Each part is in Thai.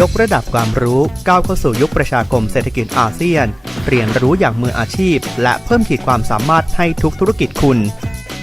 ยกระดับความรู้ก้าวเข้าสู่ยุคประชาคมเศรษฐกิจอาเซียน เรียนรู้อย่างมืออาชีพ และเพิ่มขีดความสามารถให้ทุกธุรกิจคุณ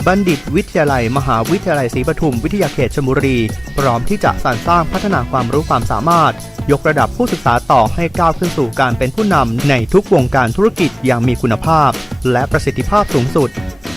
บัณฑิตวิทยาลัย มหาวิทยาลัยศรีปทุมวิทยาเขตชลบุรี พร้อมที่จะสานสร้างพัฒนาความรู้ความสามารถ ยกระดับผู้ศึกษาต่อให้ก้าวขึ้นสู่การเป็นผู้นำในทุกวงการธุรกิจอย่างมีคุณภาพ และประสิทธิภาพสูงสุด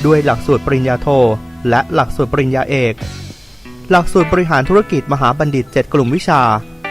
ด้วยหลักสูตรปริญญาโท และหลักสูตรปริญญาเอก หลักสูตรบริหารธุรกิจมหาบัณฑิต 7 กลุ่มวิชา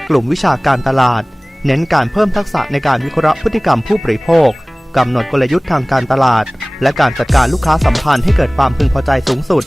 กลุ่มวิชาการตลาด เน้นการเพิ่มทักษะในการวิเคราะห์พฤติกรรมผู้บริโภคกำหนดกลยุทธ์ทางการตลาด และการจัดการลูกค้าสัมพันธ์ให้เกิดความพึงพอใจสูงสุด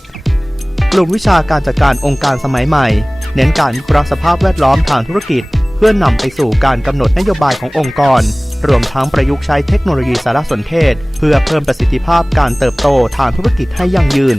กลุ่มวิชาการจัดการองค์การสมัยใหม่ เน้นการวิเคราะห์สภาพแวดล้อมทางธุรกิจ เพื่อนำไปสู่การกำหนดนโยบายขององค์กร รวมทั้งประยุกต์ใช้เทคโนโลยีสารสนเทศ เพื่อเพิ่มประสิทธิภาพการเติบโตทางธุรกิจให้ยั่งยืน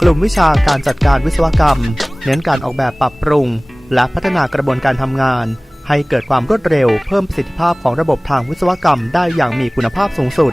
กลุ่มวิชาการจัดการวิศวกรรม เน้นการออกแบบปรับปรุง และพัฒนากระบวนการทำงาน ให้เกิดความรวดเร็วเพิ่มประสิทธิภาพของระบบทางวิศวกรรมได้อย่างมีคุณภาพสูงสุด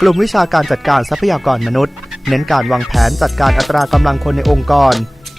กลุ่มวิชาการจัดการทรัพยากรมนุษย์ เน้นการวางแผนจัดการอัตรากำลังคนในองค์กร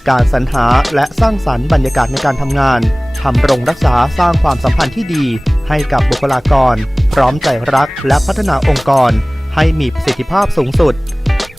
การสรรหาและสร้างสรรค์บรรยากาศในการทำงานทำรงรักษาสร้างความสัมพันธ์ที่ดี ให้กับบุคลากร พร้อมใจรักและพัฒนาองค์กร ให้มีประสิทธิภาพสูงสุด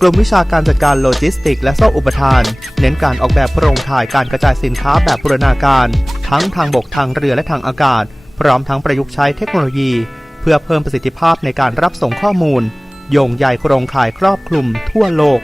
กลุ่มวิชาการจัดการโลจิสติก และโซ่อุปทาน เน้นการออกแบบโครงข่ายการกระจายสินค้าแบบบูรณาการ ทั้งทางบกทางเรือและทางอากาศ พร้อมทั้งประยุกต์ใช้เทคโนโลยี เพื่อเพิ่มประสิทธิภาพในการรับส่งข้อมูล โยงใยโครงข่ายครอบคลุมทั่วโลก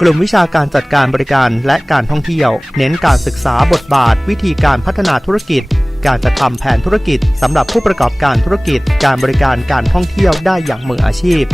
กลุ่มวิชาการจัดการบริการและการท่องเที่ยว เน้นการศึกษาบทบาท วิธีการพัฒนาธุรกิจ การจัดทำแผนธุรกิจสำหรับผู้ประกอบการธุรกิจ การบริการการท่องเที่ยวได้อย่างมืออาชีพ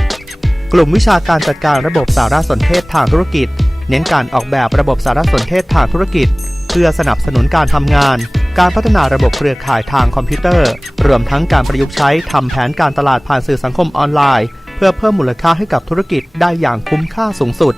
กลุ่มวิชาการจัดการระบบสารสนเทศทางธุรกิจ เน้นการออกแบบระบบสารสนเทศทางธุรกิจ เพื่อสนับสนุนการทำงาน การพัฒนาระบบเครือข่ายทางคอมพิวเตอร์ รวมทั้งการประยุกต์ใช้ทำแผนการตลาดผ่านสื่อสังคมออนไลน์ เพื่อเพิ่มมูลค่าให้กับธุรกิจได้อย่างคุ้มค่าสูงสุด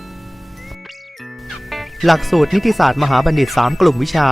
หลักสูตรนิติศาสตร์มหาบัณฑิต 3 กลุ่มวิชา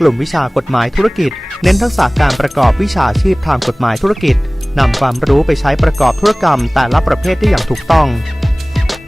กลุ่มวิชากฎหมายธุรกิจ เน้นทักษะการประกอบวิชาชีพทางกฎหมายธุรกิจ นำความรู้ไปใช้ประกอบธุรกรรมแต่ละประเภทได้อย่างถูกต้อง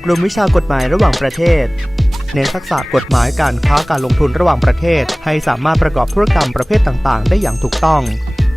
กลุ่มวิชากฎหมายระหว่างประเทศ เน้นทักษะกฎหมายการค้าการลงทุนระหว่างประเทศ ให้สามารถประกอบธุรกรรมประเภทต่างๆ ได้อย่างถูกต้อง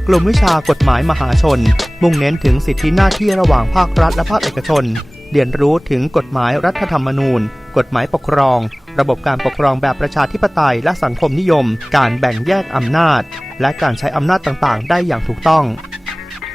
กลุ่มวิชากฎหมายมหาชน มุ่งเน้นถึงสิทธิหน้าที่ระหว่างภาครัฐและภาคเอกชน เรียนรู้ถึงกฎหมายรัฐธรรมนูญ กฎหมายปกครอง ระบบการปกครองแบบประชาธิปไตยและสังคมนิยม การแบ่งแยกอำนาจ และการใช้อำนาจต่างๆ ได้อย่างถูกต้อง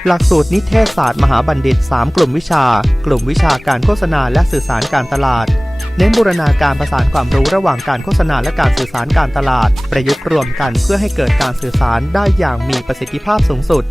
หลักสูตรนิเทศศาสตร์มหาบัณฑิต 3 กลุ่มวิชา กลุ่มวิชาการโฆษณาและสื่อสารการตลาด เน้นบูรณาการประสานความรู้ระหว่างการโฆษณาและการสื่อสารการตลาด ประยุกต์รวมกันเพื่อให้เกิดการสื่อสารได้อย่างมีประสิทธิภาพสูงสุด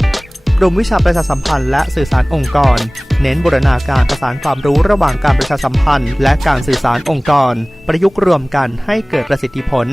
กลุ่มวิชาประชาสัมพันธ์และสื่อสารองค์กร เน้นบูรณาการประสานความรู้ระหว่างการประชาสัมพันธ์ และการสื่อสารองค์กร ประยุกต์รวมกันให้เกิดประสิทธิผล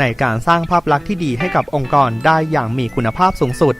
ในการสร้างภาพลักษณ์ที่ดีให้กับองค์กรได้อย่างมีคุณภาพสูงสุด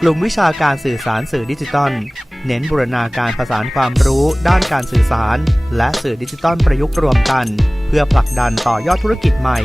กลุ่มวิชาการสื่อสารสื่อดิจิตอลเน้นบูรณาการประสานความรู้ด้านการสื่อสาร และสื่อดิจิตอลประยุกต์รวมกัน เพื่อผลักดันต่อยอดธุรกิจใหม่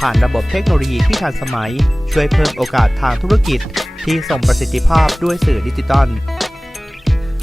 ผ่านระบบเทคโนโลยีที่ทันสมัย ช่วยเพิ่มโอกาสทางธุรกิจ ที่ส่งประสิทธิภาพด้วยสื่อดิจิตอล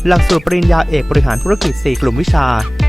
หลักสูตรปริญญาเอกบริหารธุรกิจ 4 กลุ่มวิชา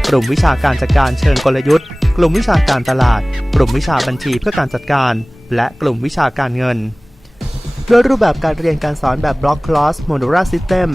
กลุ่มวิชาการจัดการเชิงกลยุทธ์ กลุ่มวิชาการตลาด กลุ่มวิชาบัญชีเพื่อการจัดการ และกลุ่มวิชาการเงิน ด้วยรูปแบบการเรียนการสอนแบบ Block Class Modular System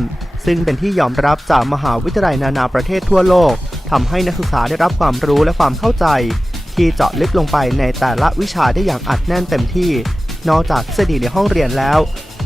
ซึ่งเป็นที่ยอมรับจากมหาวิทยาลัยนานาประเทศทั่วโลกทำให้นักศึกษาได้รับความรู้และความเข้าใจ ที่เจาะลึกลงไปในแต่ละวิชาได้อย่างอัดแน่นเต็มที่ นอกจากทฤษฎีในห้องเรียนแล้ว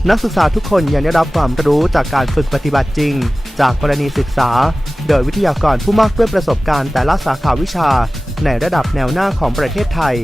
นักศึกษาทุกคนยังได้รับความรู้จากการฝึกปฏิบัติจริง จากกรณีศึกษา โดยวิทยากรผู้มากด้วยประสบการณ์แต่ละสาขาวิชา ในระดับแนวหน้าของประเทศไทย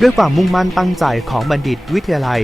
ด้วยความมุ่งมั่นตั้งใจของบัณฑิตวิทยาลัย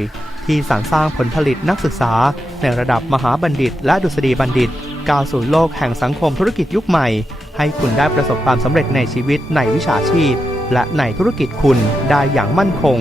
ที่สรรสร้างผลผลิตนักศึกษา ในระดับมหาบัณฑิต และดุษฎีบัณฑิตก้าวสู่โลกแห่งสังคมธุรกิจยุคใหม่ ให้คุณได้ประสบความสำเร็จในชีวิตในวิชาชีพ และในธุรกิจคุณได้อย่างมั่นคง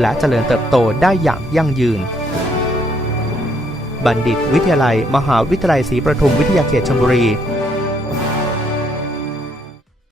และเจริญเติบโตได้อย่างยั่งยืน บัณฑิตวิทยาลัย มหาวิทยาลัยศรีประทุมวิทยาเขตชลบุรี